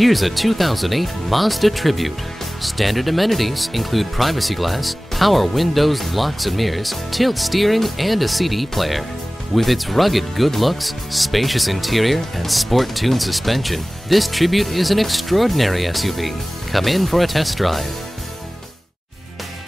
Here's a 2008 Mazda Tribute. Standard amenities include privacy glass, power windows, locks and mirrors, tilt steering, and a CD player. With its rugged good looks, spacious interior, and sport-tuned suspension, this Tribute is an extraordinary SUV. Come in for a test drive.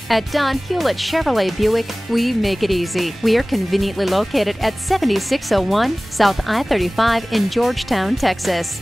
At Don Hewlett Chevrolet Buick, we make it easy. We are conveniently located at 7601 South I 35 in Georgetown, Texas.